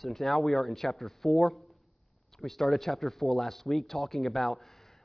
So now we are in chapter 4. We started chapter 4 last week talking about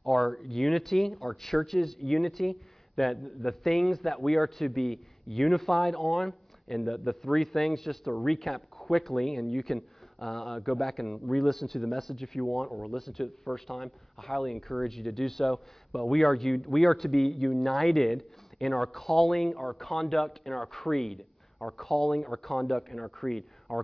our unity, our church's unity, that the things that we are to be unified on, and the, the three things, just to recap quickly, and you can uh, go back and re listen to the message if you want, or listen to it the first time. I highly encourage you to do so. But we are, we are to be united in our calling, our conduct, and our creed our calling, our conduct, and our creed. Our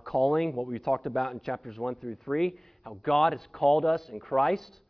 calling, what we talked about in chapters 1 through 3, how God has called us in Christ,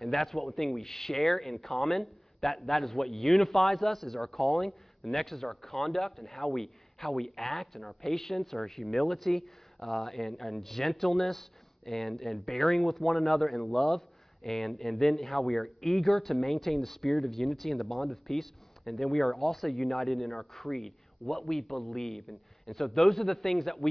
and that's what thing we share in common. That, that is what unifies us, is our calling. The next is our conduct and how we, how we act, and our patience, our humility, uh, and, and gentleness, and, and bearing with one another in love, and, and then how we are eager to maintain the spirit of unity and the bond of peace. And then we are also united in our creed what we believe. And, and so those are the things that we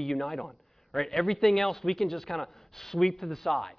unite on. Right? Everything else we can just kind of sweep to the side.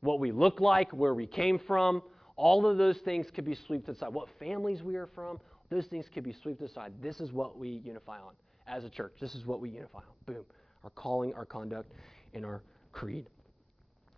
What we look like, where we came from, all of those things could be swept aside. What families we are from, those things could be swept aside. This is what we unify on as a church. This is what we unify on. Boom. Our calling, our conduct, and our creed.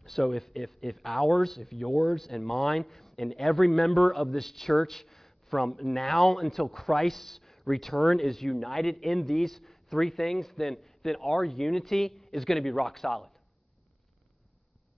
So if, if, if ours, if yours and mine, and every member of this church from now until Christ's return is united in these three things, then, then our unity is going to be rock solid.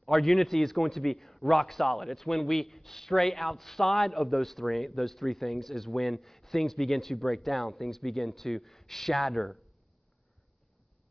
Our unity is going to be rock solid. It's when we stray outside of those three, those three things is when things begin to break down, things begin to shatter.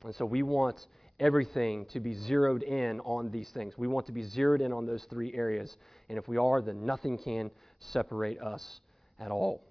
And so we want everything to be zeroed in on these things. We want to be zeroed in on those three areas. And if we are, then nothing can separate us at all.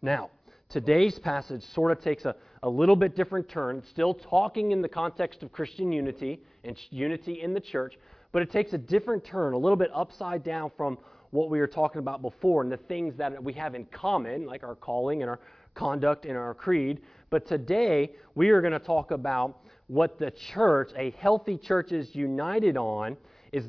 Now, Today's passage sort of takes a, a little bit different turn, still talking in the context of Christian unity and unity in the church, but it takes a different turn, a little bit upside down from what we were talking about before and the things that we have in common, like our calling and our conduct and our creed. But today, we are going to talk about what the church, a healthy church, is united on, is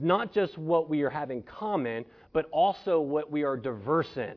not just what we are having common, but also what we are diverse in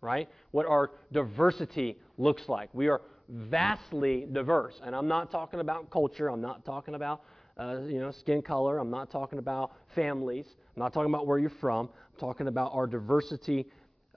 right? What our diversity looks like. We are vastly diverse. And I'm not talking about culture, I'm not talking about uh, you know, skin color, I'm not talking about families, I'm not talking about where you're from. I'm talking about our diversity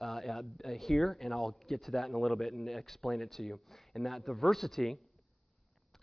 uh, uh, here, and I'll get to that in a little bit and explain it to you. And that diversity,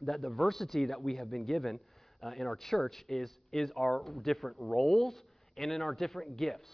that diversity that we have been given uh, in our church is, is our different roles and in our different gifts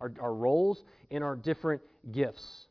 our, our roles, and our different gifts.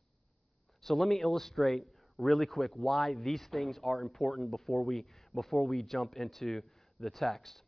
So let me illustrate really quick why these things are important before we, before we jump into the text.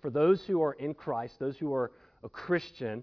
For those who are in Christ, those who are a Christian,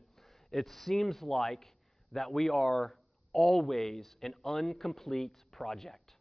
it seems like that we are always an incomplete project,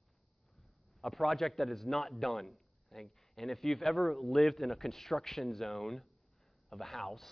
a project that is not done. And if you've ever lived in a construction zone of a house,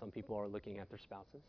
some people are looking at their spouses.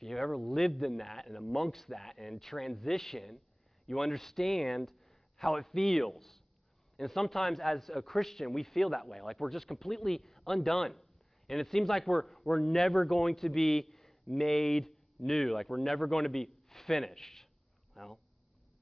If you've ever lived in that and amongst that and transition, you understand how it feels. And sometimes as a Christian, we feel that way, like we're just completely undone. And it seems like we're, we're never going to be made new, like we're never going to be finished. Well,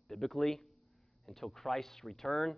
biblically, until Christ's return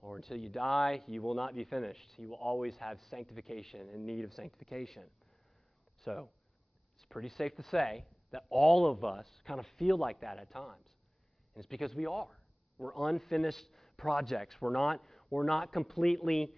or until you die, you will not be finished. You will always have sanctification and need of sanctification. So pretty safe to say that all of us kind of feel like that at times. And it's because we are. We're unfinished projects. We're not, we're not completely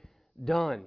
done.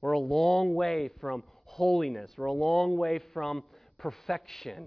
We're a long way from holiness. We're a long way from perfection.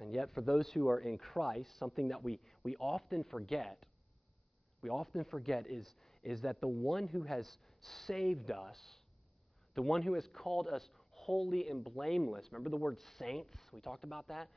And yet, for those who are in Christ, something that we, we often forget, we often forget is, is that the one who has saved us, the one who has called us holy and blameless. Remember the word saints? We talked about that.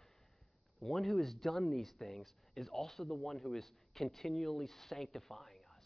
The one who has done these things is also the one who is continually sanctifying us,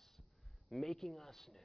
making us new.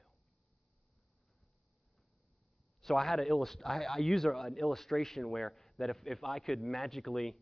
So I had an illust- I, I use a, an illustration where that if, if I could magically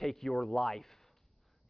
take your life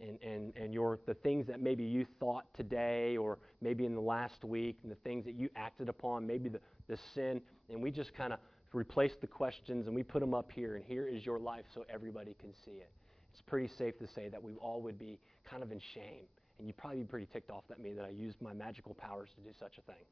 and, and, and your, the things that maybe you thought today or maybe in the last week and the things that you acted upon, maybe the, the sin, and we just kind of replace the questions and we put them up here, and here is your life so everybody can see it. It's pretty safe to say that we all would be kind of in shame. And you'd probably be pretty ticked off at me that I used my magical powers to do such a thing.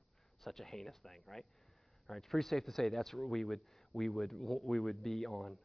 such a heinous thing, right? All right, it's pretty safe to say that's where we would, we would, we would be on.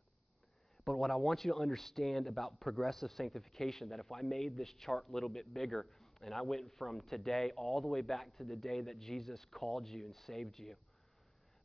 But what I want you to understand about progressive sanctification, that if I made this chart a little bit bigger and I went from today all the way back to the day that Jesus called you and saved you,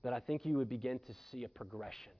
that I think you would begin to see a progression.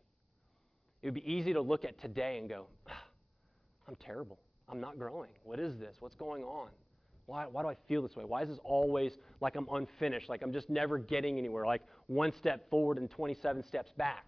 It would be easy to look at today and go, I'm terrible. I'm not growing. What is this? What's going on? Why, why do I feel this way? Why is this always like I'm unfinished, like I'm just never getting anywhere, like one step forward and 27 steps back?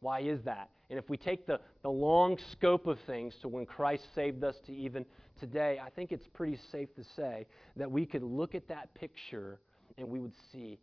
Why is that? And if we take the, the long scope of things to when Christ saved us to even today, I think it's pretty safe to say that we could look at that picture and we would see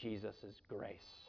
Jesus' grace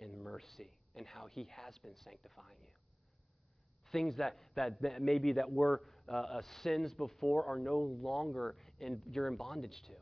and mercy and how he has been sanctifying you. Things that, that, that maybe that were uh, uh, sins before are no longer in, you're in bondage to.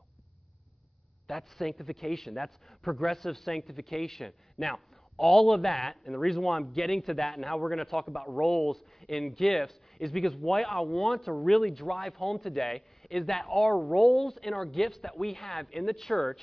That's sanctification. That's progressive sanctification. Now, all of that, and the reason why I'm getting to that and how we're going to talk about roles and gifts is because what I want to really drive home today is that our roles and our gifts that we have in the church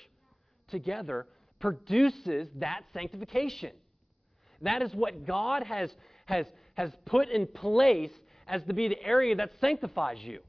together produces that sanctification. That is what God has, has, has put in place as to be the area that sanctifies you.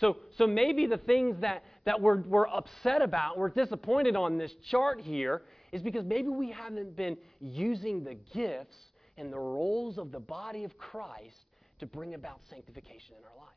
So, so maybe the things that, that we're, we're upset about, we're disappointed on this chart here, is because maybe we haven't been using the gifts and the roles of the body of Christ to bring about sanctification in our life.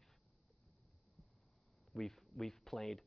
We've, we've played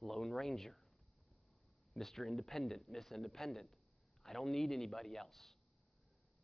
Lone Ranger, Mr. Independent, Miss Independent. I don't need anybody else.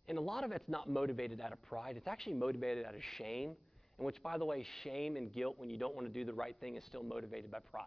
And a lot of it's not motivated out of pride, it's actually motivated out of shame. And which, by the way, shame and guilt when you don't want to do the right thing is still motivated by pride.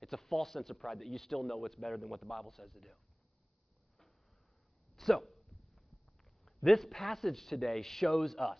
It's a false sense of pride that you still know what's better than what the Bible says to do. So, this passage today shows us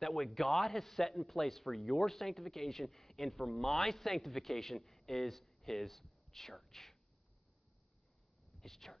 that what God has set in place for your sanctification and for my sanctification is His church.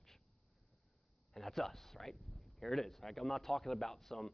And that's us, right? Here it is. Right? I'm not talking about some,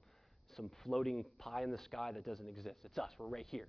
some floating pie in the sky that doesn't exist. It's us. We're right here.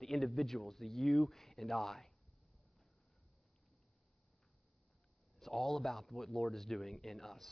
The individuals, the you and I. It's all about what Lord is doing in us.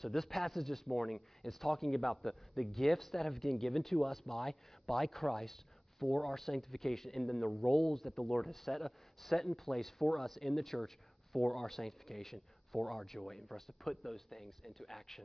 So this passage this morning is talking about the, the gifts that have been given to us by, by Christ for our sanctification, and then the roles that the Lord has set, uh, set in place for us in the church for our sanctification, for our joy, and for us to put those things into action.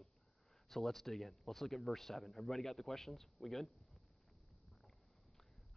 So let's dig in. Let's look at verse 7. Everybody got the questions? We good?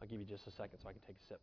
I'll give you just a second so I can take a sip.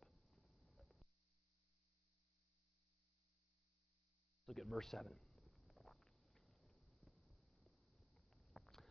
Look at verse 7.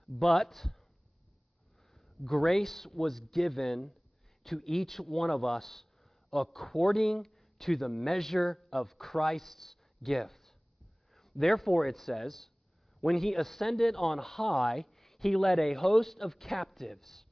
But grace was given to each one of us according to the measure of Christ's gift. Therefore, it says, when he ascended on high, he led a host of captives,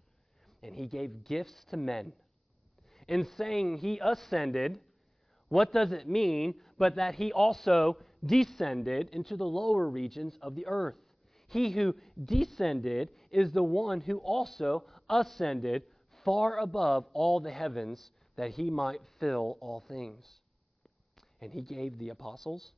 and he gave gifts to men. In saying he ascended, what does it mean but that he also descended into the lower regions of the earth? He who descended is the one who also ascended far above all the heavens that he might fill all things. And he gave the apostles,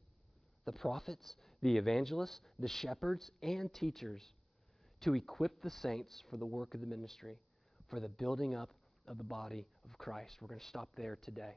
the prophets, the evangelists, the shepherds, and teachers to equip the saints for the work of the ministry, for the building up of the body of Christ. We're going to stop there today.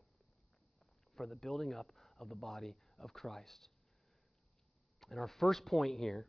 For the building up of the body of Christ. And our first point here,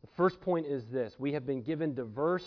the first point is this we have been given diverse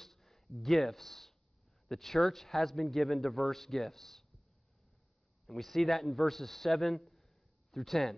gifts. The church has been given diverse gifts. And we see that in verses 7 through 10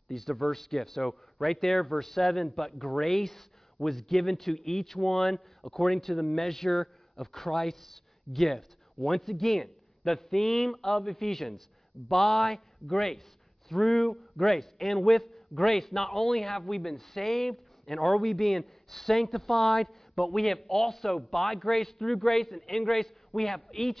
these diverse gifts. So, right there, verse 7 but grace was given to each one according to the measure of Christ's gift. Once again, the theme of Ephesians by grace, through grace, and with grace. Not only have we been saved and are we being sanctified, but we have also, by grace, through grace, and in grace, we have each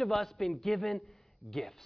of us been given gifts.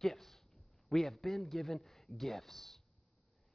Gifts. We have been given gifts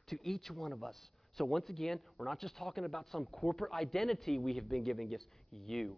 to each one of us. So, once again, we're not just talking about some corporate identity we have been given gifts. You.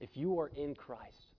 If you are in Christ,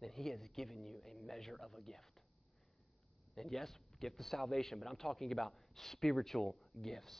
then He has given you a measure of a gift. And yes, gift of salvation, but I'm talking about spiritual gifts.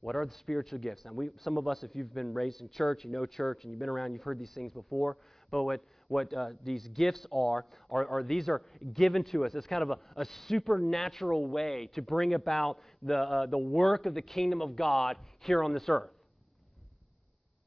What are the spiritual gifts? Now, we, some of us, if you've been raised in church, you know church, and you've been around, you've heard these things before. But what, what uh, these gifts are, are, are, these are given to us. It's kind of a, a supernatural way to bring about the, uh, the work of the kingdom of God here on this earth.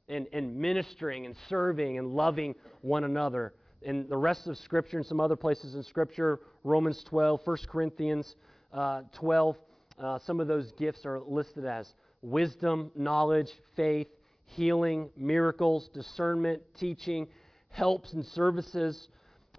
And, in ministering and serving and loving one another. And the rest of Scripture and some other places in Scripture, Romans 12, 1 Corinthians uh, 12, uh, some of those gifts are listed as wisdom, knowledge, faith, healing, miracles, discernment, teaching, helps and services,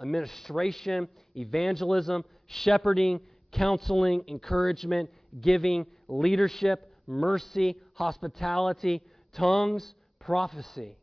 administration, evangelism, shepherding, counseling, encouragement, giving, leadership, mercy, hospitality, tongues, prophecy.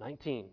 19.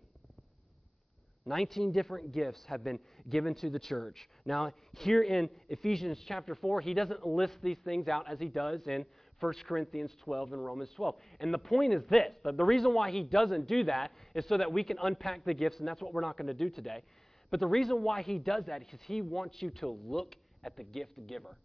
19 different gifts have been given to the church. Now, here in Ephesians chapter 4, he doesn't list these things out as he does in 1 Corinthians 12 and Romans 12. And the point is this that the reason why he doesn't do that is so that we can unpack the gifts, and that's what we're not going to do today. But the reason why he does that is he wants you to look at the gift giver,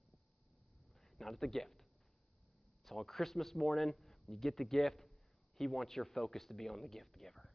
not at the gift. So on Christmas morning, you get the gift, he wants your focus to be on the gift giver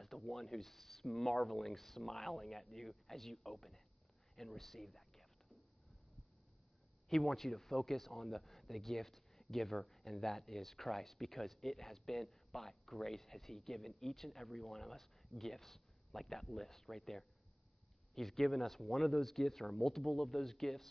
as the one who's marveling, smiling at you as you open it and receive that he wants you to focus on the, the gift giver, and that is Christ, because it has been by grace has He given each and every one of us gifts, like that list right there. He's given us one of those gifts or multiple of those gifts,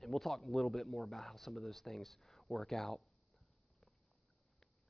and we'll talk a little bit more about how some of those things work out.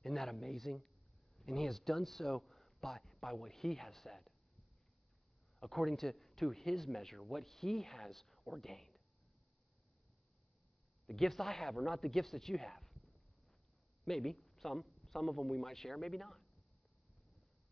Isn't that amazing? And He has done so by, by what He has said, according to, to His measure, what He has ordained. The gifts I have are not the gifts that you have. Maybe, some. Some of them we might share, maybe not.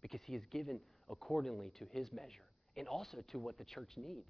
Because he has given accordingly to his measure and also to what the church needs,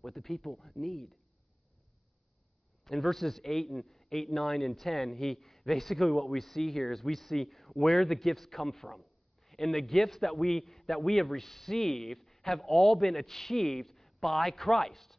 what the people need. In verses 8 and 8, 9, and 10, he basically what we see here is we see where the gifts come from. And the gifts that we that we have received have all been achieved by Christ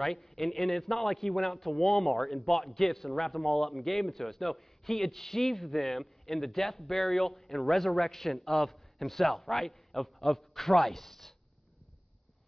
right? And, and it's not like he went out to Walmart and bought gifts and wrapped them all up and gave them to us. No, he achieved them in the death, burial, and resurrection of himself, right? Of, of Christ.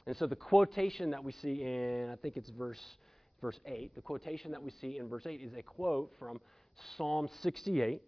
And so the quotation that we see in, I think it's verse, verse 8, the quotation that we see in verse 8 is a quote from Psalm 68.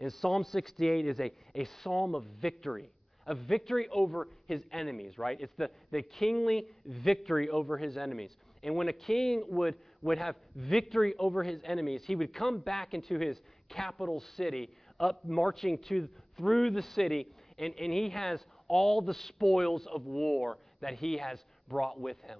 And Psalm 68 is a, a psalm of victory a victory over his enemies, right? It's the, the kingly victory over his enemies. And when a king would, would have victory over his enemies, he would come back into his capital city, up marching to, through the city, and, and he has all the spoils of war that he has brought with him.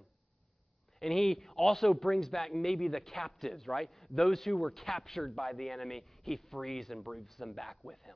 And he also brings back maybe the captives, right? Those who were captured by the enemy, he frees and brings them back with him.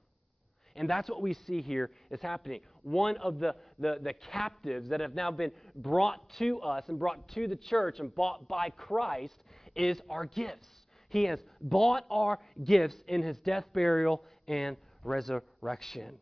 And that's what we see here is happening. One of the, the, the, captives that have now been brought to us and brought to the church and bought by Christ is our gifts. He has bought our gifts in his death, burial, and resurrection.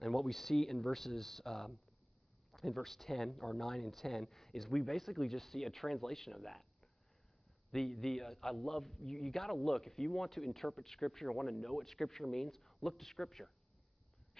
And what we see in verses um, in verse 10 or 9 and 10 is we basically just see a translation of that. The, the, uh, I love, you, you got to look. If you want to interpret Scripture or want to know what Scripture means, look to Scripture.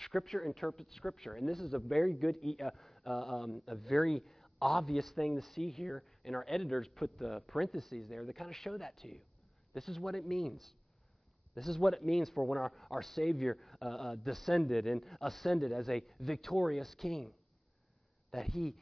Scripture interprets Scripture. And this is a very good, uh, uh, um, a very obvious thing to see here. And our editors put the parentheses there that kind of show that to you. This is what it means. This is what it means for when our, our Savior uh, uh descended and ascended as a victorious king. That he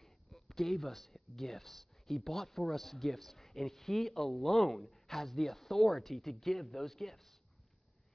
gave us gifts he bought for us gifts, and He alone has the authority to give those gifts.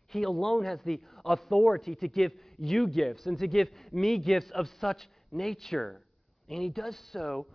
He alone has the authority to give you gifts and to give me gifts of such nature. And He does so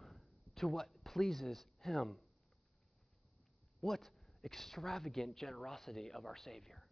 to what pleases Him. What extravagant generosity of our Savior.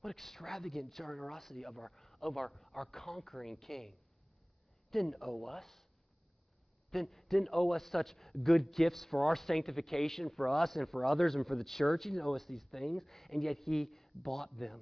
What extravagant generosity of our, of our, our conquering King. Didn't owe us didn't, didn't owe us such good gifts for our sanctification, for us and for others and for the church. He didn't owe us these things, and yet He bought them.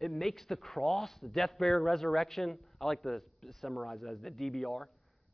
it makes the cross, the death, burial, resurrection, I like to summarize it as the DBR,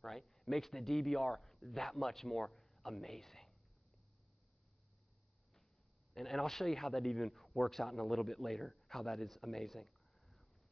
right? Makes the DBR that much more amazing. And, and I'll show you how that even works out in a little bit later, how that is amazing.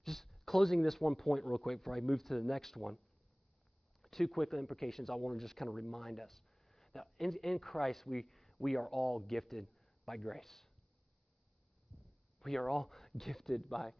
Just closing this one point real quick before I move to the next one. Two quick implications I want to just kind of remind us Now, in, in Christ we, we are all gifted by grace. We are all gifted by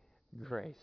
grace.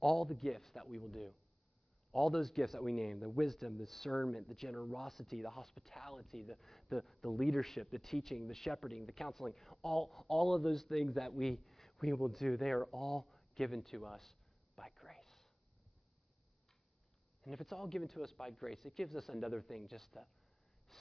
All the gifts that we will do, all those gifts that we name the wisdom, the discernment, the generosity, the hospitality, the, the, the leadership, the teaching, the shepherding, the counseling all, all of those things that we, we will do, they are all given to us by grace. And if it's all given to us by grace, it gives us another thing just to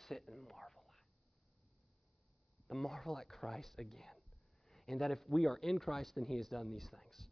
sit and marvel at. The marvel at Christ again. And that if we are in Christ, then He has done these things.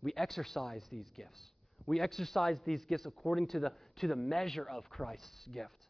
We exercise these gifts. We exercise these gifts according to the, to the measure of Christ's gift.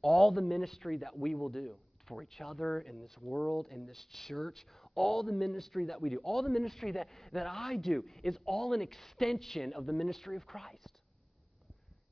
All the ministry that we will do for each other in this world, in this church, all the ministry that we do, all the ministry that, that I do is all an extension of the ministry of Christ.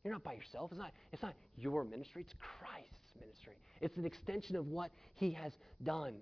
You're not by yourself. It's not, it's not your ministry, it's Christ's ministry. It's an extension of what he has done.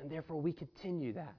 And therefore, we continue that.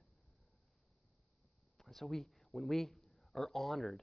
And so, we, when we are honored,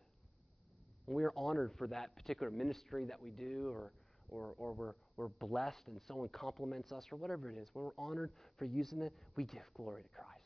when we are honored for that particular ministry that we do, or, or, or we're, we're blessed and someone compliments us, or whatever it is, when we're honored for using it, we give glory to Christ.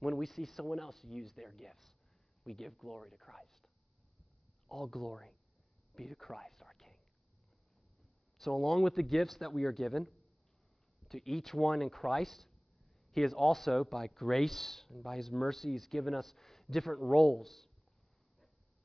When we see someone else use their gifts, we give glory to Christ. All glory be to Christ, our King. So, along with the gifts that we are given, to each one in Christ. He has also, by grace and by his mercy, he's given us different roles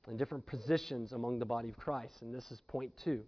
and different positions among the body of Christ. And this is point two.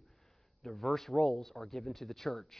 Diverse roles are given to the church.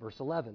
Verse 11.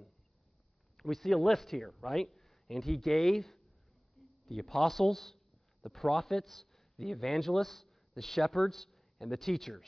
We see a list here, right? And he gave the apostles, the prophets, the evangelists, the shepherds, and the teachers.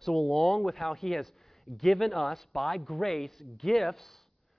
So, along with how he has given us by grace gifts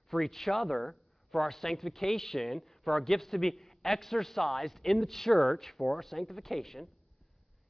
for each other, for our sanctification, for our gifts to be exercised in the church for our sanctification.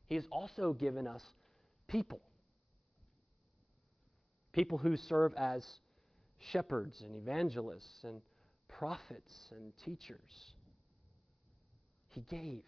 He has also given us people. People who serve as shepherds and evangelists and prophets and teachers. He gave.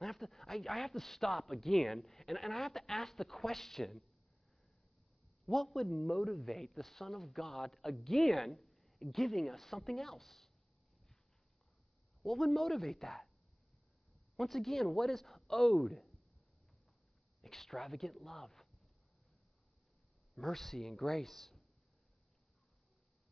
I have to, I, I have to stop again and, and I have to ask the question what would motivate the Son of God again giving us something else? What would motivate that? Once again, what is owed? Extravagant love, mercy, and grace.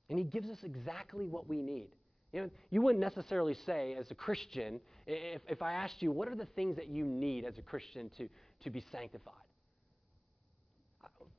And He gives us exactly what we need. You know, you wouldn't necessarily say, as a Christian, if, if I asked you, what are the things that you need as a Christian to, to be sanctified?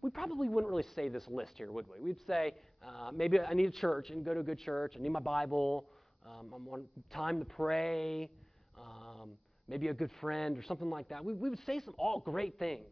we probably wouldn't really say this list here, would we? We'd say, uh, maybe I need a church and go to a good church. I need my Bible. Um, I want time to pray. Um, maybe a good friend or something like that. We, we would say some all great things.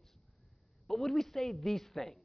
But would we say these things?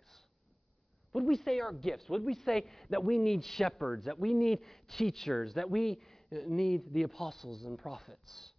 Would we say our gifts? Would we say that we need shepherds, that we need teachers, that we uh, need the apostles and prophets?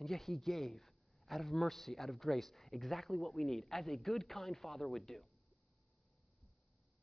And yet he gave out of mercy, out of grace, exactly what we need, as a good, kind father would do.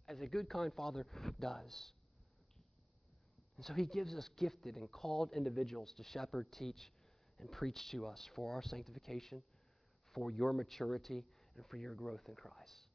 As a good, kind father does. And so he gives us gifted and called individuals to shepherd, teach, and preach to us for our sanctification, for your maturity, and for your growth in Christ.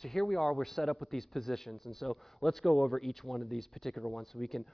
So here we are, we're set up with these positions. And so let's go over each one of these particular ones so we can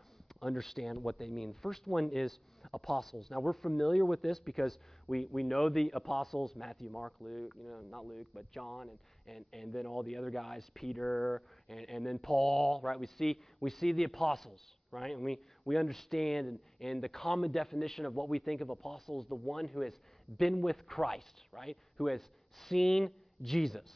understand what they mean. First one is apostles. Now we're familiar with this because we, we know the apostles, Matthew, Mark, Luke, you know, not Luke, but John, and, and, and then all the other guys, Peter, and, and then Paul, right? We see, we see the apostles, right? And we, we understand, and, and the common definition of what we think of apostles, the one who has been with Christ, right? Who has seen Jesus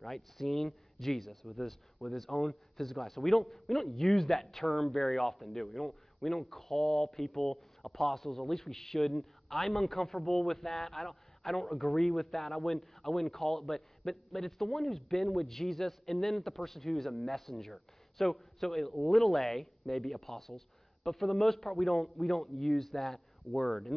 right? Seen Jesus with his, with his own physical eyes. So we don't, we don't use that term very often, do we? We don't, we don't call people apostles, at least we shouldn't. I'm uncomfortable with that. I don't, I don't agree with that. I wouldn't, I wouldn't call it, but, but, but it's the one who's been with Jesus and then the person who is a messenger. So, so a little a, maybe apostles, but for the most part, we don't, we don't use that word. And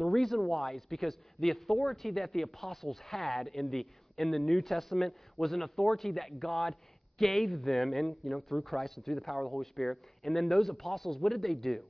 the reason why is because the authority that the apostles had in the, in the New Testament was an authority that God gave them, and you know, through Christ and through the power of the Holy Spirit. And then those apostles, what did they do?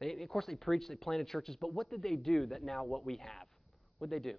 They, of course, they preached, they planted churches, but what did they do that now what we have? What did they do?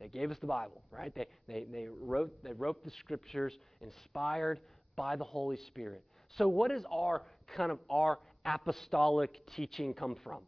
They gave us the Bible, right? They, they, they, wrote, they wrote the scriptures inspired by the Holy Spirit. So, what does our kind of our apostolic teaching come from?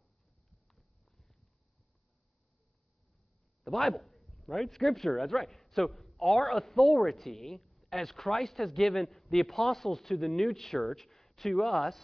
The Bible, right? Scripture, that's right. So, our authority, as Christ has given the apostles to the new church, to us,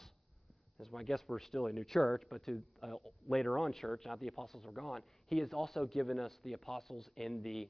as I guess we're still a new church, but to uh, later on church, not the apostles are gone, he has also given us the apostles in the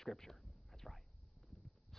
Scripture.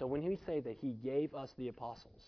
So when we say that he gave us the apostles,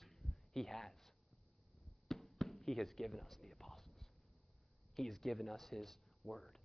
he has. He has given us the apostles. He has given us his word.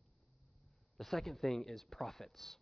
The second thing is prophets.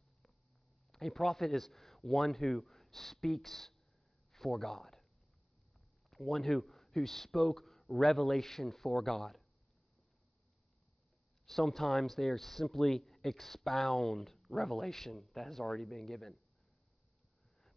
A prophet is one who speaks for God, one who, who spoke revelation for God. Sometimes they are simply expound revelation that has already been given.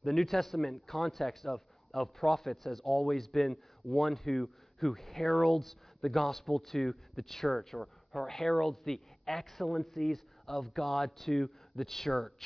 The New Testament context of, of prophets has always been one who, who heralds the gospel to the church or, or heralds the excellencies of God to the church.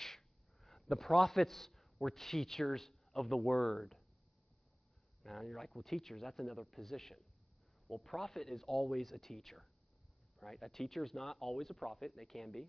The prophets were teachers of the word. Now you're like, well, teachers, that's another position. Well, prophet is always a teacher, right? A teacher is not always a prophet. They can be.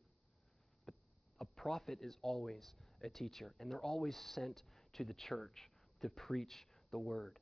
A prophet is always a teacher, and they're always sent to the church to preach the word.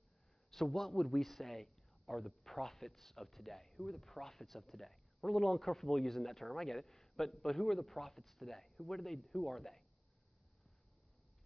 So, what would we say are the prophets of today? Who are the prophets of today? We're a little uncomfortable using that term. I get it. But, but who are the prophets today? Who, what are they, who are they?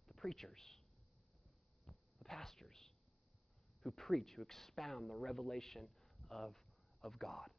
The preachers, the pastors who preach, who expound the revelation of, of God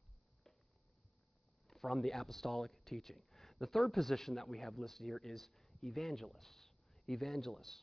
from the apostolic teaching. The third position that we have listed here is evangelists. Evangelists.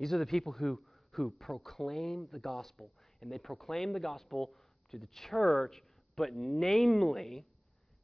These are the people who, who proclaim the gospel, and they proclaim the gospel to the church, but namely,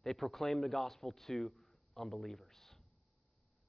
they proclaim the gospel to unbelievers.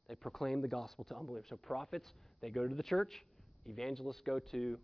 They proclaim the gospel to unbelievers. So prophets, they go to the church. Evangelists go to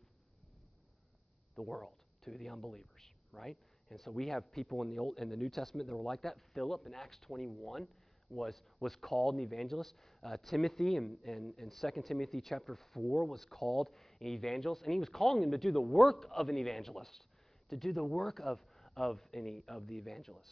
the world, to the unbelievers, right? And so we have people in the Old in the New Testament that were like that. Philip in Acts 21 was was called an evangelist. Uh, Timothy in, in, in 2 Timothy chapter 4 was called an evangelist, and he was calling him to do the work of an evangelist, to do the work of of any of the evangelist.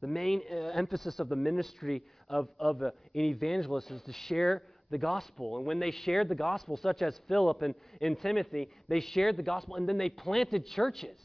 The main uh, emphasis of the ministry of, of uh, an evangelist is to share the gospel. And when they shared the gospel, such as Philip and, and Timothy, they shared the gospel and then they planted churches.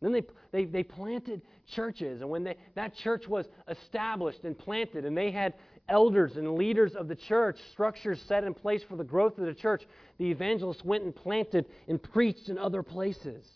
Then they, they, they planted churches. And when they, that church was established and planted, and they had elders and leaders of the church, structures set in place for the growth of the church, the evangelists went and planted and preached in other places.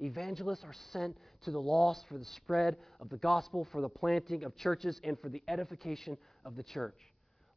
Evangelists are sent to the lost for the spread of the gospel, for the planting of churches, and for the edification of the church.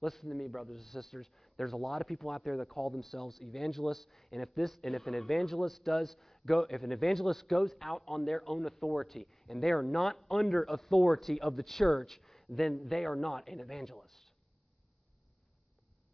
Listen to me, brothers and sisters. There's a lot of people out there that call themselves evangelists, and if this and if an evangelist does go if an evangelist goes out on their own authority and they are not under authority of the church, then they are not an evangelist.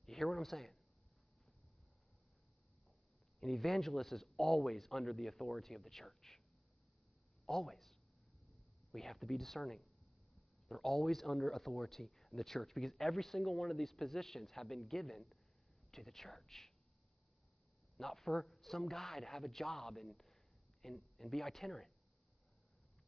You hear what I'm saying? An evangelist is always under the authority of the church. Always. We have to be discerning. They're always under authority in the church because every single one of these positions have been given to the church. Not for some guy to have a job and, and, and be itinerant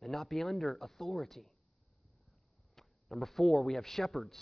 and not be under authority. Number four, we have shepherds.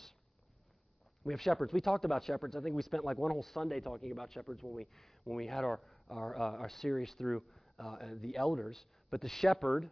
We have shepherds. We talked about shepherds. I think we spent like one whole Sunday talking about shepherds when we, when we had our, our, uh, our series through uh, the elders. But the shepherd,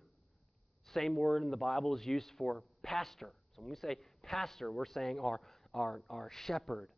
same word in the Bible is used for pastor. So when we say pastor, we're saying our, our, our shepherd,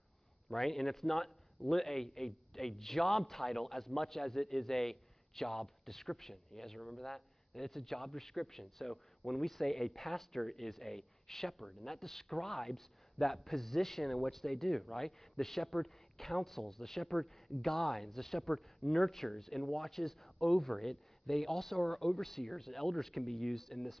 right? And it's not a, a, a job title as much as it is a job description. You guys remember that? It's a job description. So when we say a pastor is a shepherd, and that describes that position in which they do, right? The shepherd counsels, the shepherd guides, the shepherd nurtures and watches over it. They also are overseers, and elders can be used in this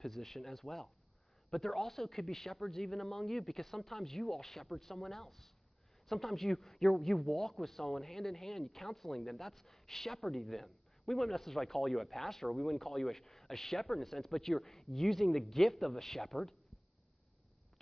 position as well. But there also could be shepherds even among you because sometimes you all shepherd someone else. Sometimes you, you you walk with someone hand in hand, counseling them. That's shepherding them. We wouldn't necessarily call you a pastor, or we wouldn't call you a, a shepherd in a sense, but you're using the gift of a shepherd,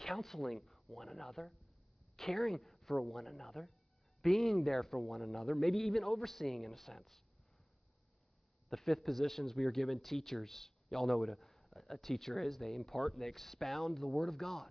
counseling one another, caring for one another, being there for one another, maybe even overseeing in a sense. The fifth positions we are given teachers. Y'all know what a, a teacher is. They impart and they expound the Word of God.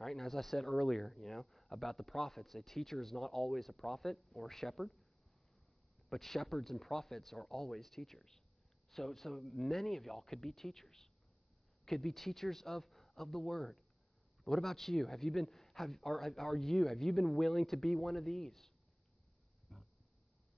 Right? And as I said earlier, you know, about the prophets, a teacher is not always a prophet or a shepherd. But shepherds and prophets are always teachers. So, so many of y'all could be teachers, could be teachers of, of the word. What about you? Have you been, have, are, are you, have you been willing to be one of these?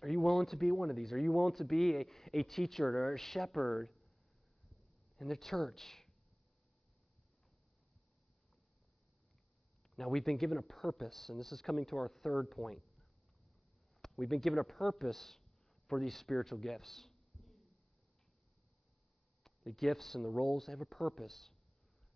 Are you willing to be one of these? Are you willing to be a, a teacher or a shepherd in the church? Now, we've been given a purpose, and this is coming to our third point. We've been given a purpose for these spiritual gifts. The gifts and the roles have a purpose,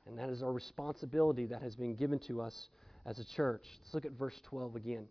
and that is our responsibility that has been given to us as a church. Let's look at verse 12 again.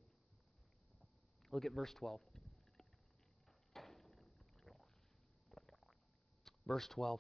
Look at verse 12. Verse 12.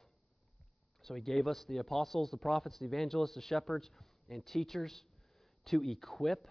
So he gave us the apostles, the prophets, the evangelists, the shepherds, and teachers to equip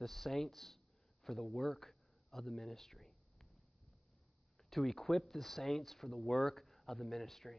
the saints for the work of the ministry to equip the saints for the work of the ministry,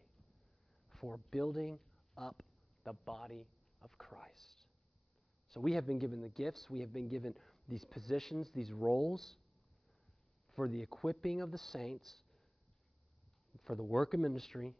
for building up the body of Christ. So we have been given the gifts, we have been given these positions, these roles for the equipping of the saints, for the work of ministry,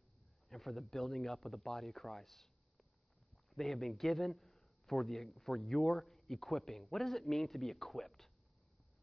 and for the building up of the body of Christ. They have been given for, the, for your equipping. What does it mean to be equipped?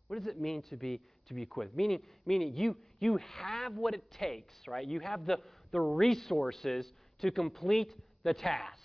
What does it mean to be to be equipped? Meaning, meaning you you have what it takes, right? You have the, the resources to complete the task.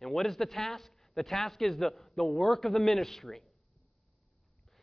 And what is the task? The task is the, the work of the ministry.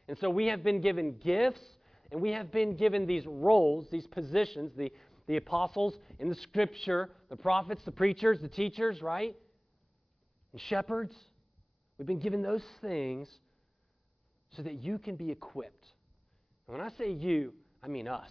And so we have been given gifts and we have been given these roles, these positions, the, the apostles in the scripture, the prophets, the preachers, the teachers, right? And shepherds. We've been given those things so that you can be equipped. And when I say you, I mean us.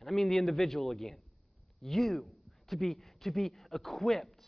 And I mean the individual again. You to be to be equipped.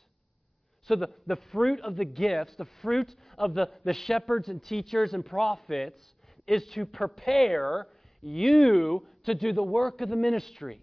So the, the fruit of the gifts, the fruit of the, the shepherds and teachers and prophets is to prepare you to do the work of the ministry.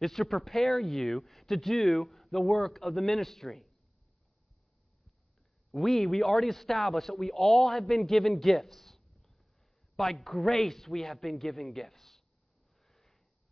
Is to prepare you to do the work of the ministry. We, we already established that we all have been given gifts. By grace, we have been given gifts.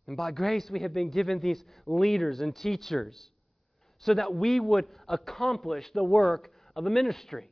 And by grace, we have been given these leaders and teachers so that we would accomplish the work of the ministry.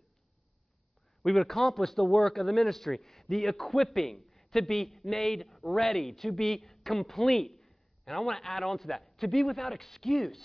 We would accomplish the work of the ministry, the equipping to be made ready, to be complete. And I want to add on to that to be without excuse.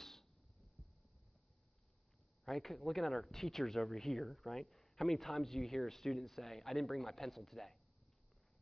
Right? Looking at our teachers over here, right? How many times do you hear a student say, I didn't bring my pencil today?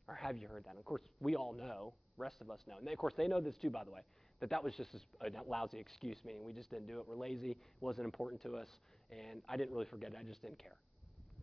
Or have you heard that? And of course, we all know, rest of us know. And they, of course, they know this too, by the way, that that was just a lousy excuse, meaning we just didn't do it. We're lazy, it wasn't important to us, and I didn't really forget it. I just didn't care.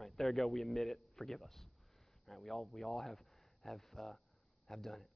Right? There you go. We admit it. Forgive us. Right? We all, we all have, have, uh, have done it.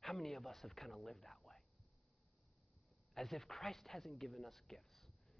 How many of us have kind of lived that way? As if Christ hasn't given us gifts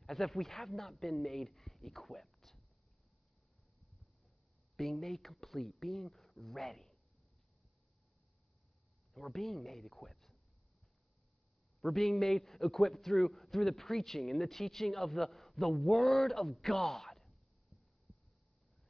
as if we have not been made equipped, being made complete, being ready. And we're being made equipped. We're being made equipped through, through the preaching and the teaching of the, the Word of God.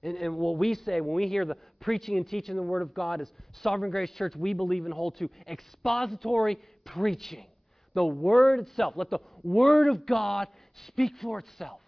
And, and what we say when we hear the preaching and teaching the Word of God is Sovereign Grace Church, we believe and hold to expository preaching. The Word itself. Let the Word of God speak for itself.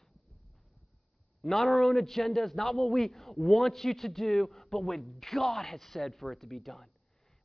Not our own agendas, not what we want you to do, but what God has said for it to be done.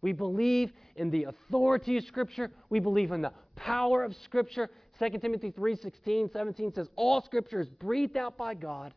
We believe in the authority of Scripture. We believe in the power of Scripture. 2 Timothy 3 16, 17 says, All Scripture is breathed out by God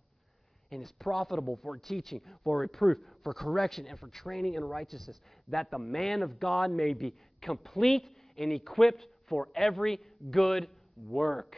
and is profitable for teaching, for reproof, for correction, and for training in righteousness, that the man of God may be complete and equipped for every good work.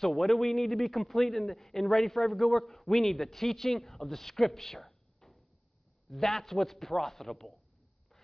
So, what do we need to be complete and, and ready for every good work? We need the teaching of the Scripture. That's what's profitable.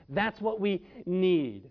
That's what we need.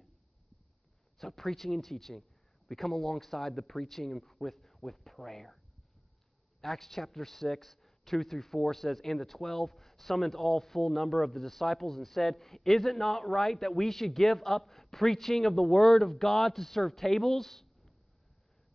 So, preaching and teaching. We come alongside the preaching with, with prayer. Acts chapter 6, 2 through 4 says, And the twelve summoned all full number of the disciples and said, Is it not right that we should give up preaching of the word of God to serve tables?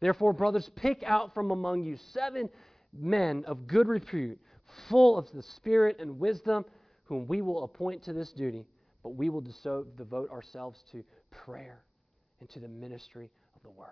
Therefore, brothers, pick out from among you seven men of good repute, full of the Spirit and wisdom, whom we will appoint to this duty, but we will devote ourselves to prayer and to the ministry of the word.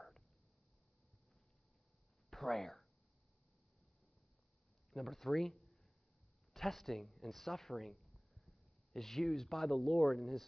Prayer. Number three, testing and suffering is used by the Lord in His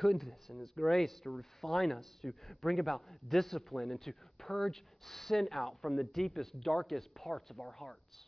goodness and His grace to refine us, to bring about discipline, and to purge sin out from the deepest, darkest parts of our hearts.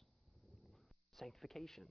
Sanctification.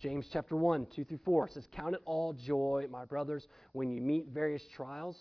James chapter 1, 2 through 4 says, Count it all joy, my brothers, when you meet various trials.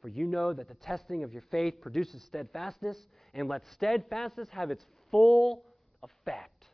For you know that the testing of your faith produces steadfastness, and let steadfastness have its full effect.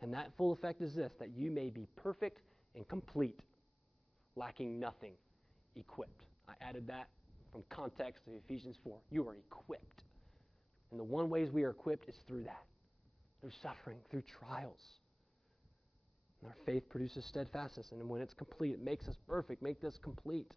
And that full effect is this that you may be perfect and complete, lacking nothing, equipped. I added that from context of Ephesians 4. You are equipped. And the one ways we are equipped is through that through suffering, through trials. And our faith produces steadfastness, and when it's complete, it makes us perfect, makes us complete.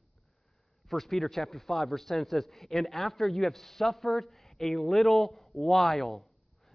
1 Peter chapter 5, verse 10 says, And after you have suffered a little while,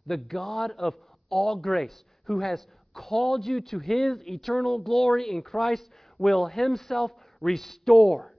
the God of all grace, who has called you to his eternal glory in Christ, will himself restore,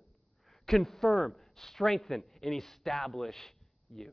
confirm, strengthen, and establish you.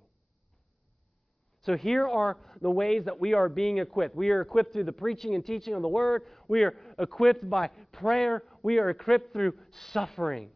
So here are the ways that we are being equipped. We are equipped through the preaching and teaching of the word. We are equipped by prayer. We are equipped through suffering.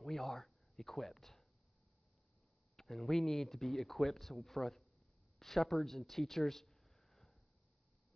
We are equipped. And we need to be equipped for shepherds and teachers,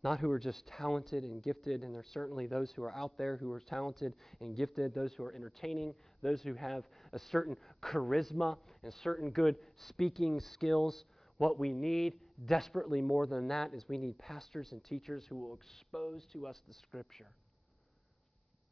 not who are just talented and gifted, and there's certainly those who are out there who are talented and gifted, those who are entertaining, those who have a certain charisma and certain good speaking skills. What we need desperately more than that is we need pastors and teachers who will expose to us the Scripture,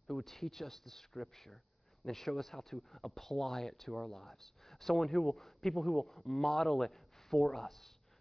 who will teach us the Scripture and show us how to apply it to our lives. Someone who will, people who will model it for us.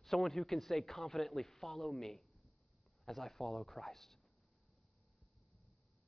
Someone who can say confidently, Follow me as I follow Christ.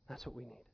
That's what we need.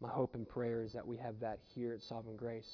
My hope and prayer is that we have that here at Sovereign Grace.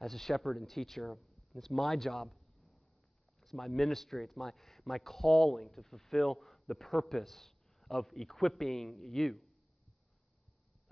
As a shepherd and teacher, it's my job, it's my ministry, it's my, my calling to fulfill the purpose of equipping you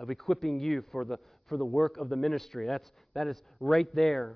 of equipping you for the, for the work of the ministry. That's, that is right there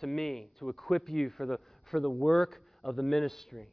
to me, to equip you for the, for the work of the ministry.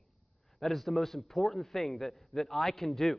That is the most important thing that, that I can do,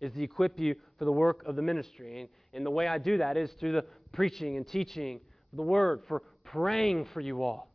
is to equip you for the work of the ministry. And, and the way I do that is through the preaching and teaching of the word, for praying for you all.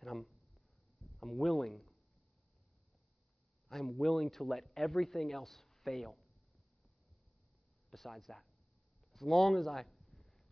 And I'm, I'm willing. I'm willing to let everything else fail besides that. As long as I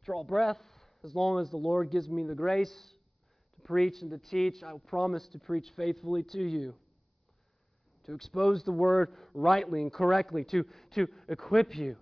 draw breath, as long as the Lord gives me the grace to preach and to teach, I will promise to preach faithfully to you, to expose the word rightly and correctly, to, to equip you.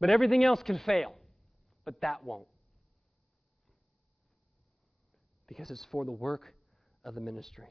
But everything else can fail, but that won't. Because it's for the work of the ministry.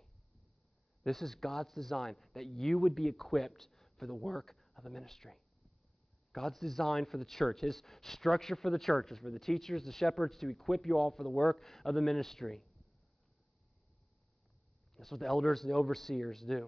This is God's design that you would be equipped for the work of the ministry. God's design for the church, His structure for the church is for the teachers, the shepherds to equip you all for the work of the ministry. That's what the elders and the overseers do.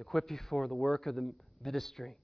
Equip you for the work of the ministry.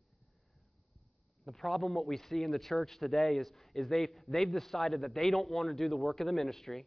The problem, what we see in the church today, is, is they've, they've decided that they don't want to do the work of the ministry.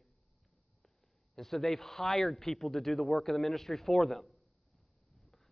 And so they've hired people to do the work of the ministry for them.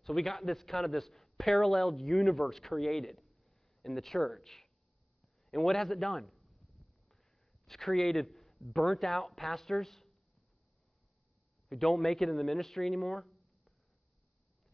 So we got this kind of this parallel universe created in the church. And what has it done? It's created burnt out pastors who don't make it in the ministry anymore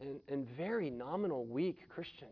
and, and very nominal, weak Christians,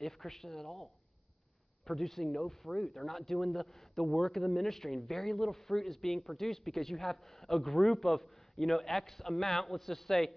if Christian at all, producing no fruit. They're not doing the, the work of the ministry, and very little fruit is being produced because you have a group of, you know, X amount, let's just say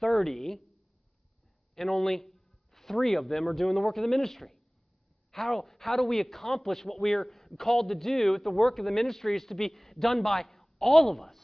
30, and only three of them are doing the work of the ministry. How, how do we accomplish what we are called to do if the work of the ministry is to be done by all of us?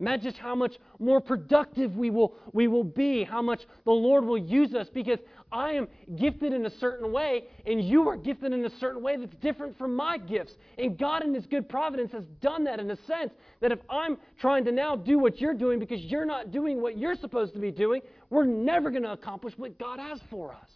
Imagine how much more productive we will, we will be, how much the Lord will use us because I am gifted in a certain way and you are gifted in a certain way that's different from my gifts. And God, in His good providence, has done that in a sense that if I'm trying to now do what you're doing because you're not doing what you're supposed to be doing, we're never going to accomplish what God has for us.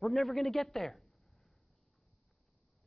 We're never going to get there.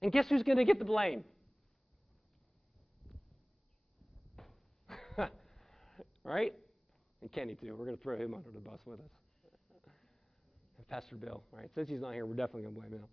And guess who's going to get the blame? Right? And Kenny, too. We're going to throw him under the bus with us. And Pastor Bill, right? Since he's not here, we're definitely going to blame him.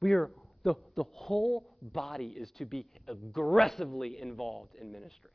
We are, the, the whole body is to be aggressively involved in ministry.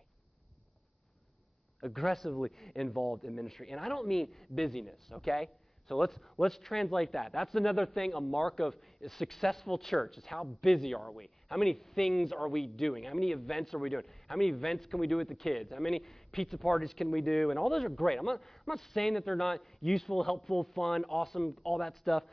Aggressively involved in ministry. And I don't mean busyness, okay? So let's, let's translate that. That's another thing, a mark of a successful church is how busy are we? How many things are we doing? How many events are we doing? How many events can we do with the kids? How many pizza parties can we do? And all those are great. I'm not, I'm not saying that they're not useful, helpful, fun, awesome, all that stuff.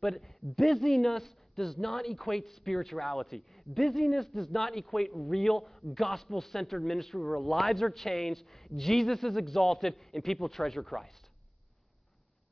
But busyness does not equate spirituality. Busyness does not equate real gospel centered ministry where lives are changed, Jesus is exalted, and people treasure Christ.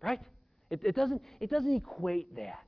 Right? It, it, doesn't, it doesn't equate that.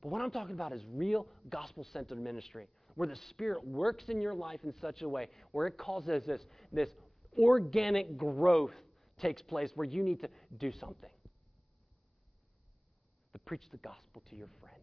But what I'm talking about is real gospel centered ministry, where the Spirit works in your life in such a way where it causes this, this organic growth takes place where you need to do something. To preach the gospel to your friend.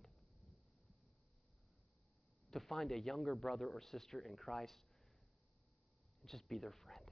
To find a younger brother or sister in Christ and just be their friend.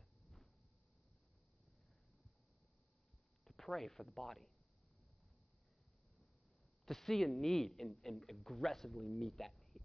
To pray for the body to see a need and, and aggressively meet that need,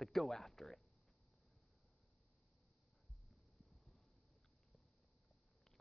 to go after it.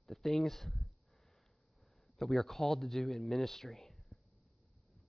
The things that we are called to do in ministry,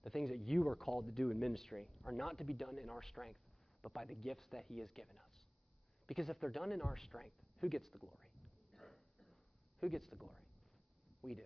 the things that you are called to do in ministry, are not to be done in our strength, but by the gifts that He has given us. Because if they're done in our strength, who gets the glory? Who gets the glory? We do.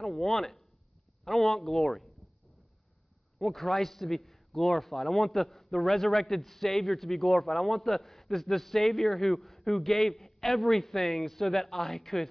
I don't want it. I don't want glory. I want Christ to be glorified. I want the, the resurrected Savior to be glorified. I want the, the, the Savior who, who gave everything so that I could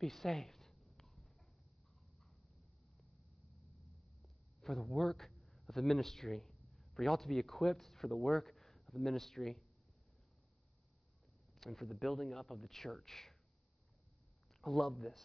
be saved. For the work of the ministry, for y'all to be equipped for the work of the ministry, and for the building up of the church. I love this.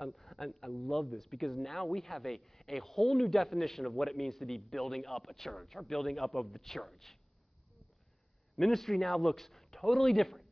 I, I, love this because now we have a, a whole new definition of what it means to be building up a church or building up of the church. Ministry now looks totally different.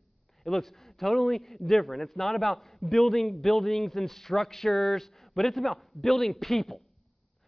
It looks totally different. It's not about building buildings and structures, but it's about building people.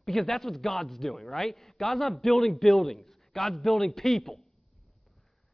Because that's what God's doing, right? God's not building buildings, God's building people.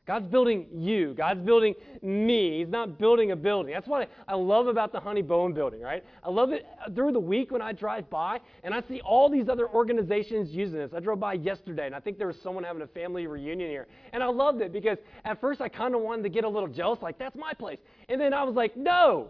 God's building you. God's building me. He's not building a building. That's what I love about the Honey Bone building, right? I love it through the week when I drive by and I see all these other organizations using this. I drove by yesterday and I think there was someone having a family reunion here. And I loved it because at first I kind of wanted to get a little jealous, like, that's my place. And then I was like, no,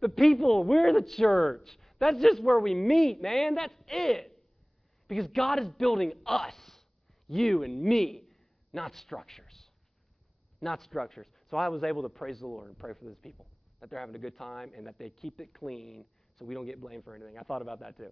the people, we're the church. That's just where we meet, man. That's it. Because God is building us, you and me, not structures not structures. So I was able to praise the Lord and pray for those people that they're having a good time and that they keep it clean so we don't get blamed for anything. I thought about that too.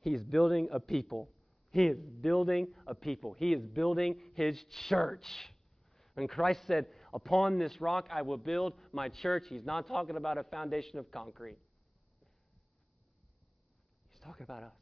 He's building a people. He is building a people. He is building his church. When Christ said, Upon this rock I will build my church, he's not talking about a foundation of concrete. He's talking about us.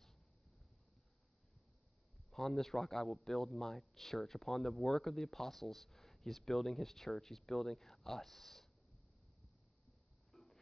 Upon this rock I will build my church. Upon the work of the apostles, he's building his church. He's building us.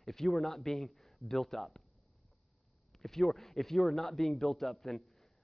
If you are not being built up, if you're, if you're not being built up, then,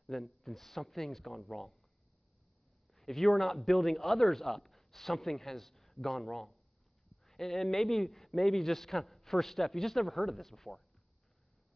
then, then something's gone wrong. If you are not building others up, something has gone wrong. And, and maybe, maybe just kind of first step, you just never heard of this before.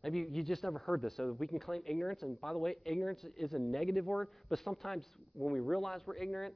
Maybe you just never heard this. So we can claim ignorance. And by the way, ignorance is a negative word, but sometimes when we realize we're ignorant,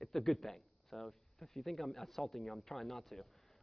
it's a good thing. So if you think I'm assaulting you, I'm trying not to.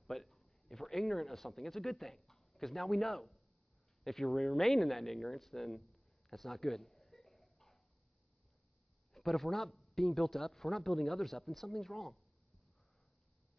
But if we're ignorant of something, it's a good thing because now we know. If you remain in that ignorance, then that's not good. But if we're not being built up, if we're not building others up, then something's wrong.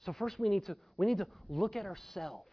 So first we need to we need to look at ourselves.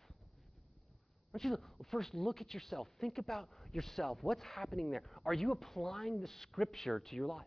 I want you to first look at yourself. Think about yourself. What's happening there? Are you applying the scripture to your life?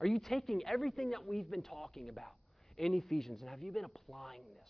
Are you taking everything that we've been talking about in Ephesians and have you been applying this?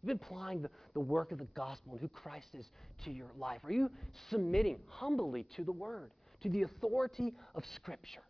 You've been applying the, the work of the gospel and who Christ is to your life. Are you submitting humbly to the word, to the authority of Scripture?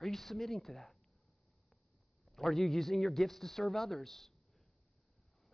Are you submitting to that? Are you using your gifts to serve others?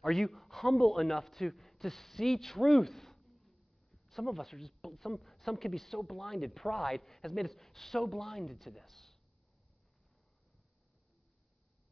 Are you humble enough to, to see truth? Some of us are just, some, some can be so blinded. Pride has made us so blinded to this.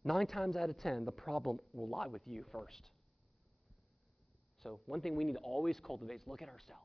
Nine times out of ten, the problem will lie with you first. So, one thing we need to always cultivate is look at ourselves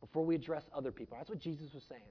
before we address other people. That's what Jesus was saying,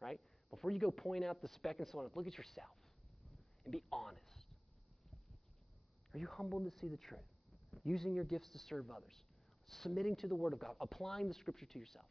right? Before you go point out the speck and so on, look at yourself and be honest. Are you humbled to see the truth? Using your gifts to serve others, submitting to the Word of God, applying the Scripture to yourself.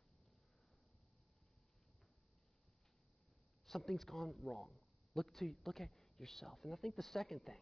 Something's gone wrong. Look to look at yourself. And I think the second thing,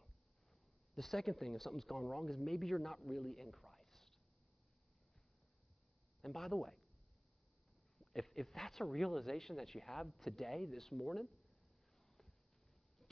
the second thing, if something's gone wrong, is maybe you're not really in Christ. And by the way, if, if that's a realization that you have today, this morning,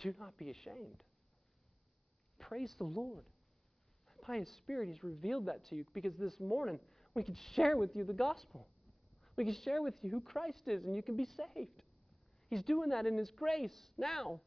do not be ashamed. Praise the Lord. His Spirit, He's revealed that to you because this morning we can share with you the gospel. We can share with you who Christ is and you can be saved. He's doing that in His grace now.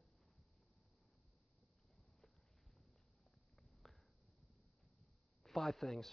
Five things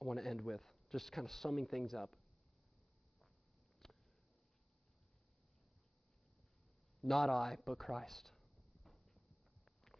I want to end with, just kind of summing things up. Not I, but Christ.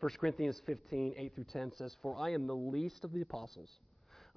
1 Corinthians 15, 8 through 10 says, For I am the least of the apostles,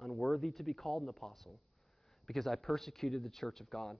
unworthy to be called an apostle, because I persecuted the church of God.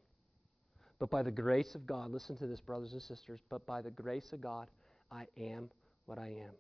But by the grace of God, listen to this, brothers and sisters, but by the grace of God, I am what I am.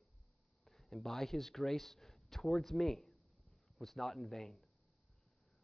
And by his grace towards me was not in vain.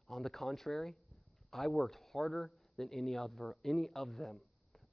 On the contrary, I worked harder than any, other, any of them,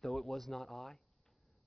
though it was not I,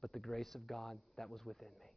but the grace of God that was within me.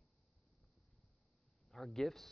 Our gifts,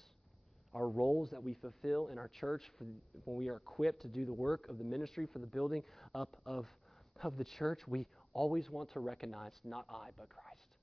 our roles that we fulfill in our church for, when we are equipped to do the work of the ministry for the building up of, of the church, we always want to recognize not I, but Christ.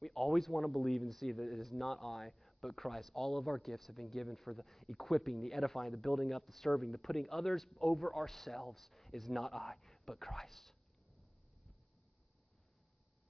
We always want to believe and see that it is not I, but Christ. All of our gifts have been given for the equipping, the edifying, the building up, the serving, the putting others over ourselves is not I, but Christ.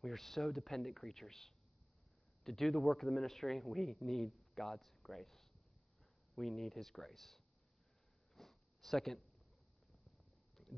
We are so dependent creatures. To do the work of the ministry, we need God's grace. We need His grace. Second,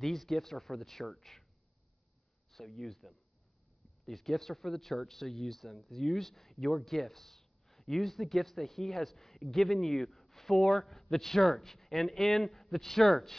these gifts are for the church, so use them. These gifts are for the church, so use them. Use your gifts. Use the gifts that He has given you for the church and in the church.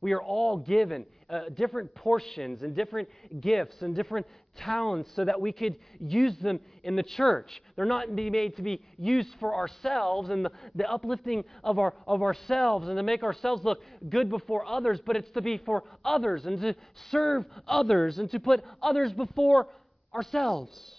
We are all given uh, different portions and different gifts and different talents so that we could use them in the church. They're not to be made to be used for ourselves and the, the uplifting of, our, of ourselves and to make ourselves look good before others, but it's to be for others and to serve others and to put others before ourselves.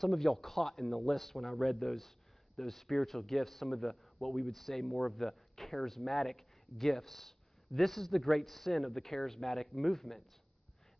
Some of y'all caught in the list when I read those, those spiritual gifts, some of the, what we would say, more of the charismatic gifts. This is the great sin of the charismatic movement.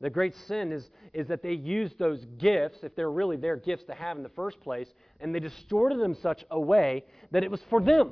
The great sin is, is that they used those gifts, if they're really their gifts to have in the first place, and they distorted them such a way that it was for them.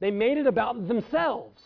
They made it about themselves.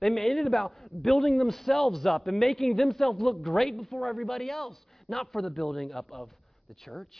They made it about building themselves up and making themselves look great before everybody else, not for the building up of the church.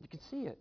You can see it.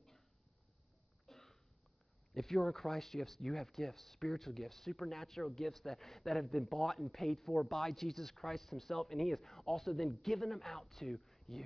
If you're in Christ, you have, you have gifts, spiritual gifts, supernatural gifts that, that have been bought and paid for by Jesus Christ Himself, and He has also then given them out to you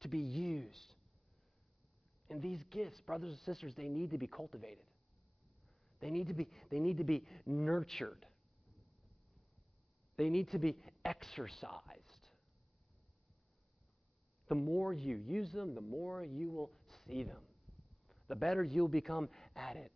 to be used. And these gifts, brothers and sisters, they need to be cultivated. They need to be, they need to be nurtured. They need to be exercised. The more you use them, the more you will see them. The better you'll become at it.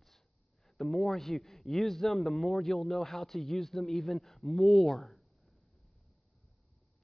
The more you use them, the more you'll know how to use them even more.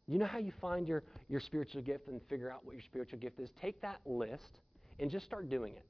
You know how you find your, your spiritual gift and figure out what your spiritual gift is? Take that list and just start doing it.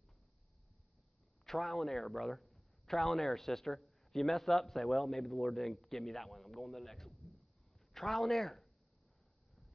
Trial and error, brother. Trial and error, sister. If you mess up, say, well, maybe the Lord didn't give me that one. I'm going to the next one. Trial and error.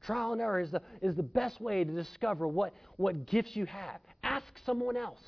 Trial and error is the, is the best way to discover what, what gifts you have. Ask someone else.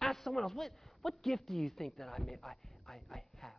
Ask someone else, what, what gift do you think that I, may, I, I, I have?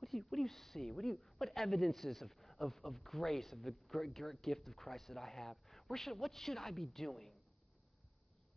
What do, you, what do you see? What, do you, what evidences of, of, of grace, of the great, gift of Christ that I have? Where should, what should I be doing?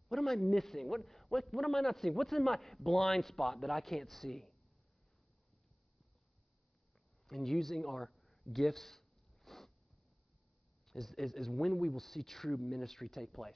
What am I missing? What, what, what am I not seeing? What's in my blind spot that I can't see? And using our gifts is, is, is when we will see true ministry take place.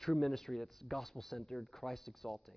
True ministry that's gospel centered, Christ exalting.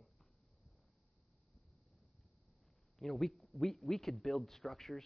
You know, we, we, we could build structures,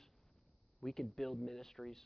we could build ministries,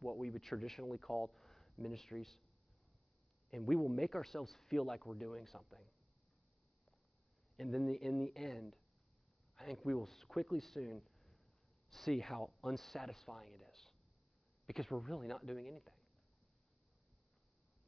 what we would traditionally call ministries and we will make ourselves feel like we're doing something. And then the, in the end, I think we will quickly soon see how unsatisfying it is because we're really not doing anything.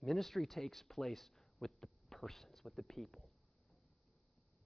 Ministry takes place with the persons, with the people,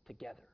together.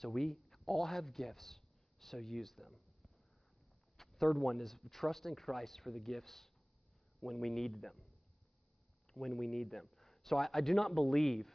So we all have gifts, so use them. Third one is trust in Christ for the gifts when we need them. When we need them. So I, I do not believe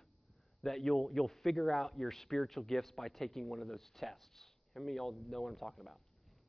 that you'll, you'll figure out your spiritual gifts by taking one of those tests. How many of y'all know what I'm talking about?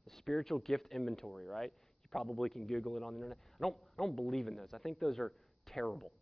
The spiritual gift inventory, right? You probably can Google it on the internet. I don't, I don't believe in those. I think those are terrible.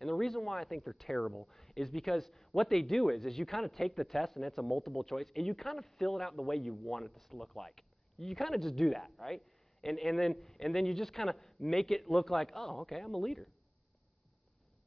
And the reason why I think they're terrible is because what they do is, is you kind of take the test and it's a multiple choice and you kind of fill it out the way you want it to look like. You kind of just do that, right? And, and, then, and then you just kind of make it look like, oh, okay, I'm a leader.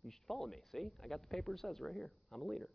You should follow me. See, I got the paper that says right here, I'm a leader.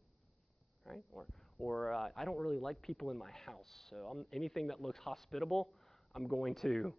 Right? Or, or uh, I don't really like people in my house, so I'm, anything that looks hospitable, I'm going to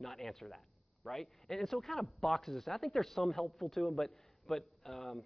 not answer that. Right? And, and so it kind of boxes us. I think there's some helpful to them, but, but um,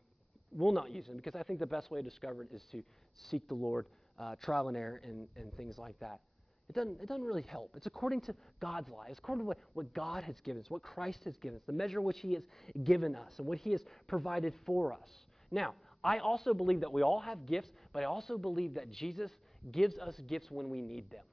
we'll not use them because I think the best way to discover it is to seek the Lord, uh, trial and error, and, and things like that. It doesn't, it doesn't really help. It's according to God's law. It's according to what, what God has given us, what Christ has given us, the measure which He has given us, and what He has provided for us. Now, I also believe that we all have gifts, but I also believe that Jesus gives us gifts when we need them.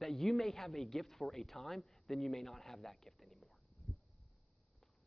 That you may have a gift for a time, then you may not have that gift anymore.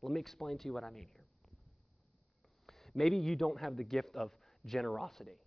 Let me explain to you what I mean here. Maybe you don't have the gift of generosity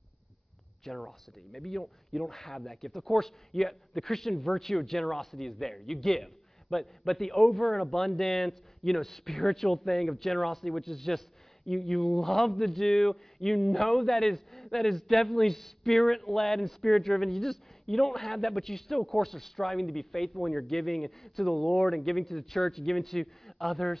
generosity. Maybe you don't, you don't have that gift. Of course, you, the Christian virtue of generosity is there. You give. But, but the over and abundant, you know, spiritual thing of generosity, which is just you, you love to do, you know that is, that is definitely spirit led and spirit driven. You just you don't have that, but you still, of course, are striving to be faithful in your giving to the Lord and giving to the church and giving to others.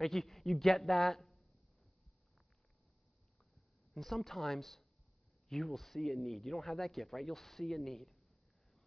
Right? You, you get that. And sometimes you will see a need. You don't have that gift, right? You'll see a need.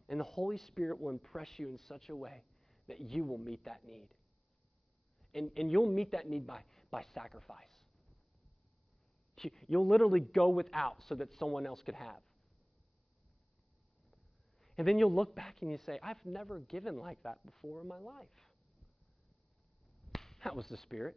And the Holy Spirit will impress you in such a way that you will meet that need. And, and you'll meet that need by, by sacrifice. You'll literally go without so that someone else could have. And then you'll look back and you say, I've never given like that before in my life. That was the Spirit.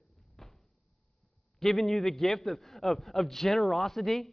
Giving you the gift of, of, of generosity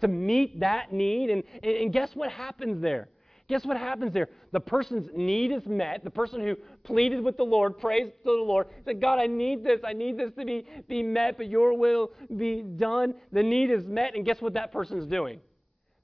to meet that need. And, and guess what happens there? Guess what happens there? The person's need is met. The person who pleaded with the Lord, prays to the Lord, said, God, I need this. I need this to be, be met, but your will be done. The need is met. And guess what that person's doing?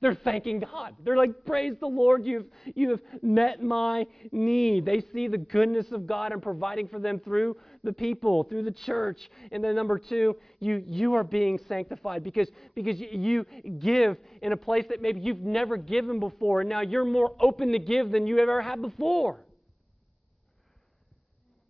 They're thanking God. They're like, Praise the Lord, you've, you've met my need. They see the goodness of God and providing for them through the people, through the church. And then number two, you, you are being sanctified because, because you give in a place that maybe you've never given before. And now you're more open to give than you ever had before.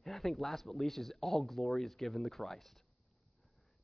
And I think last but least is all glory is given to Christ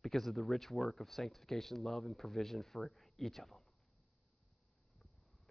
because of the rich work of sanctification, love, and provision for each of them.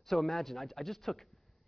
So imagine, I, I just took,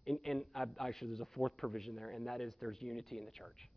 and, and I, actually, there's a fourth provision there, and that is there's unity in the church.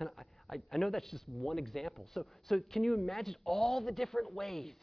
And I, I, know that's just one example. So, so can you imagine all the different ways?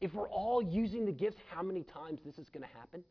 If we're all using the gifts, how many times this is going to happen?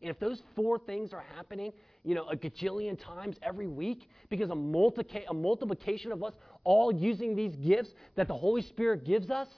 And if those four things are happening, you know, a gajillion times every week, because a, multiplica- a multiplication of us all using these gifts that the Holy Spirit gives us,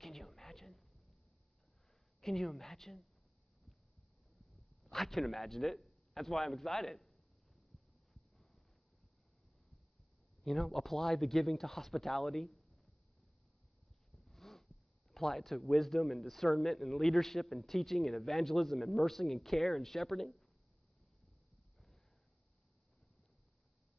can you can you imagine? I can imagine it. That's why I'm excited. You know, apply the giving to hospitality. Apply it to wisdom and discernment and leadership and teaching and evangelism and mercy and care and shepherding.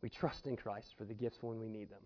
We trust in Christ for the gifts when we need them.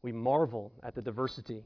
We marvel at the diversity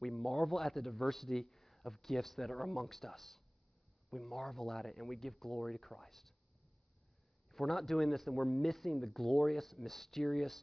we marvel at the diversity of gifts that are amongst us. We marvel at it and we give glory to Christ. If we're not doing this, then we're missing the glorious, mysterious,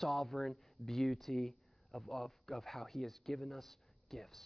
sovereign beauty of, of, of how He has given us gifts.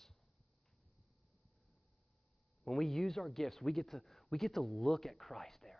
When we use our gifts, we get, to, we get to look at Christ there.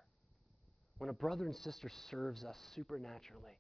When a brother and sister serves us supernaturally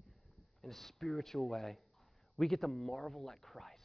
in a spiritual way, we get to marvel at Christ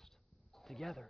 together.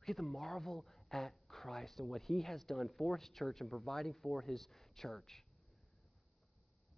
We get to marvel at Christ and what he has done for his church and providing for his church.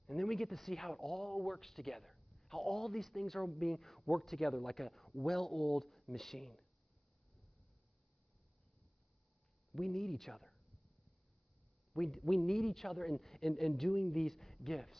And then we get to see how it all works together, how all these things are being worked together like a well oiled machine. We need each other. We, we need each other in, in, in doing these gifts.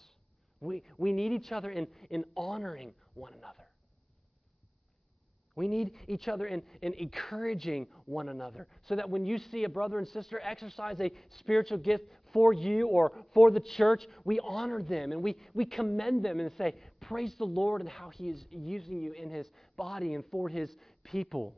We, we need each other in, in honoring one another. We need each other in, in encouraging one another so that when you see a brother and sister exercise a spiritual gift for you or for the church, we honor them and we, we commend them and say, Praise the Lord and how He is using you in His body and for His people.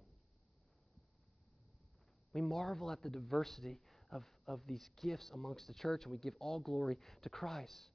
We marvel at the diversity of, of these gifts amongst the church and we give all glory to Christ.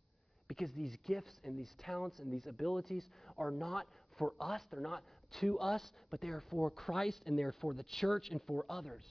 Because these gifts and these talents and these abilities are not for us, they're not to us, but they are for Christ and they are for the church and for others.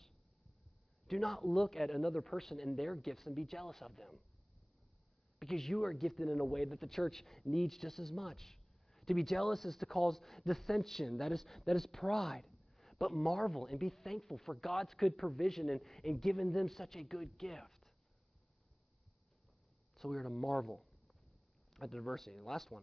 Do not look at another person and their gifts and be jealous of them. Because you are gifted in a way that the church needs just as much. To be jealous is to cause dissension, that is, that is pride. But marvel and be thankful for God's good provision and, and giving them such a good gift. So we are to marvel at the diversity. And last one,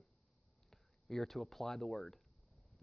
we are to apply the word.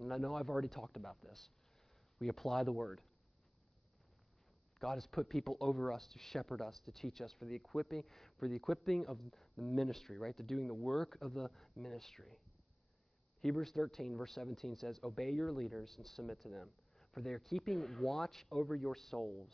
And I know I've already talked about this. We apply the word. God has put people over us to shepherd us, to teach us for the equipping, for the equipping of the ministry, right? To doing the work of the ministry. Hebrews 13, verse 17 says, Obey your leaders and submit to them, for they are keeping watch over your souls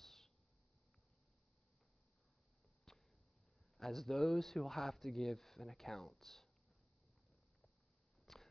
as those who will have to give an account.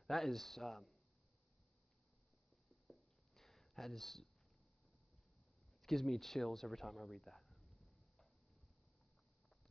That is. Um, that is, it gives me chills every time I read that.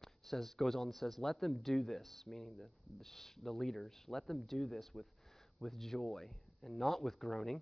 It says, goes on and says, let them do this, meaning the, the, the leaders, let them do this with, with joy and not with groaning,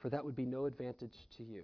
for that would be no advantage to you.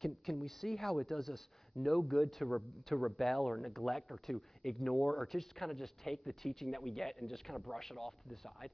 Can, can we see how it does us no good to, re, to rebel or neglect or to ignore or to just kind of just take the teaching that we get and just kind of brush it off to the side?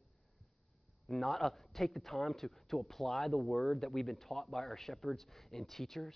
Not uh, take the time to, to apply the word that we've been taught by our shepherds and teachers.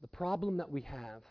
The problem that we have,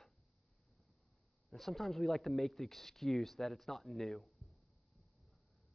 and sometimes we like to make the excuse that it's not new.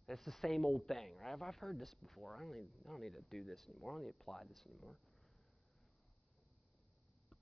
It's the same old thing, right? I've, heard this before. I don't, need, I don't need to do this anymore. I don't need to apply this anymore.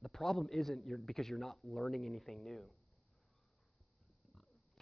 The problem isn't you're, because you're not learning anything new.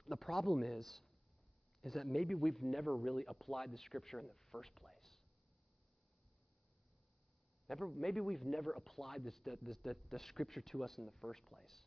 The problem is, is that maybe we've never really applied the scripture in the first place. Never, maybe we've never applied this, this, the, the scripture to us in the first place.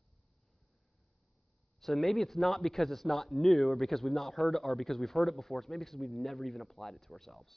So maybe it's not because it's not new or because we've not heard or because we've heard it before. It's maybe because we've never even applied it to ourselves.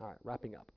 All right, wrapping up.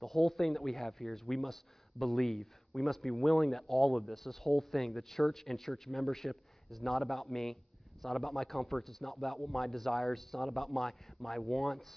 The whole thing that we have here is we must believe. We must be willing that all of this, this whole thing, the church and church membership, is not about me. It's not about my comforts. It's not about what my desires. It's not about my, my wants.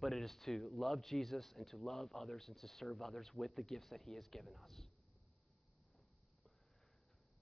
But it is to love Jesus and to love others and to serve others with the gifts that He has given us.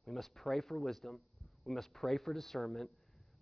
We must pray for wisdom. We must pray for discernment,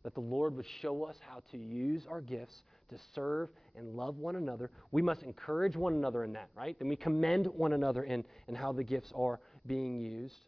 that the Lord would show us how to use our gifts to serve and love one another. We must encourage one another in that, right? Then we commend one another in, in how the gifts are being used,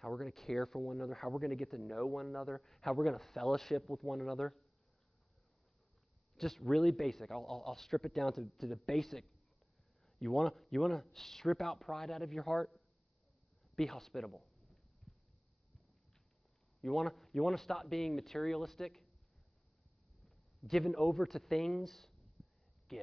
how we're going to care for one another, how we're going to get to know one another, how we're going to fellowship with one another. Just really basic. I'll, I'll, I'll strip it down to, to the basic. You want to you wanna strip out pride out of your heart? Be hospitable. You want to you wanna stop being materialistic? Given over to things? Give.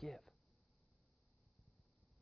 Give.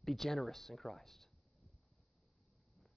Be generous in Christ.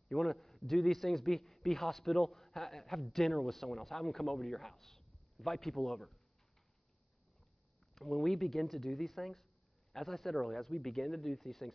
You want to do these things? Be, be hospitable. Ha- have dinner with someone else. Have them come over to your house. Invite people over. When we begin to do these things, as I said earlier, as we begin to do these things,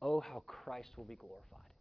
oh, how Christ will be glorified.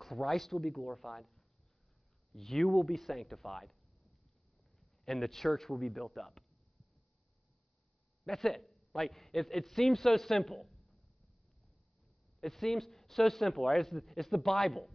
Christ will be glorified, you will be sanctified, and the church will be built up. That's it. Like, it, it seems so simple. It seems so simple, right? It's the, it's the Bible.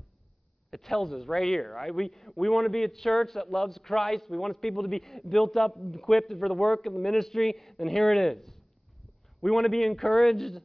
It tells us right here, right? We, we want to be a church that loves Christ. We want people to be built up, equipped for the work of the ministry. And here it is. We want to be encouraged.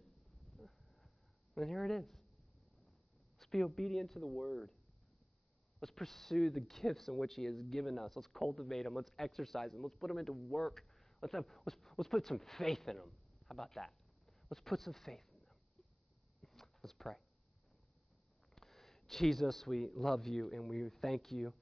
And here it is be obedient to the word. Let's pursue the gifts in which He has given us. Let's cultivate them. Let's exercise them. Let's put them into work. Let's, have, let's, let's put some faith in them. How about that? Let's put some faith in them. Let's pray. Jesus, we love you and we thank you.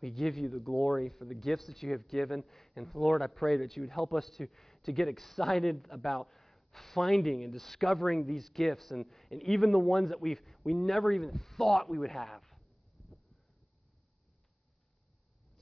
We give you the glory for the gifts that you have given. And Lord, I pray that you would help us to, to get excited about finding and discovering these gifts and, and even the ones that we've, we never even thought we would have.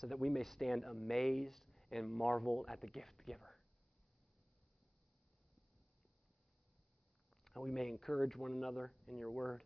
So that we may stand amazed and marvel at the gift giver. And we may encourage one another in your word.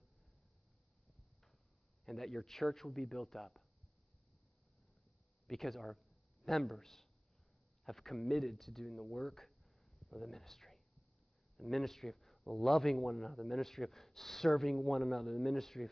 And that your church will be built up because our members have committed to doing the work of the ministry the ministry of loving one another, the ministry of serving one another, the ministry of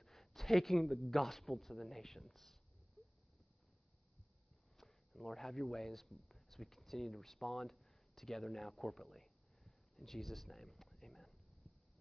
taking the gospel to the nations. And Lord, have your way as, as we continue to respond together now corporately. In Jesus' name, amen.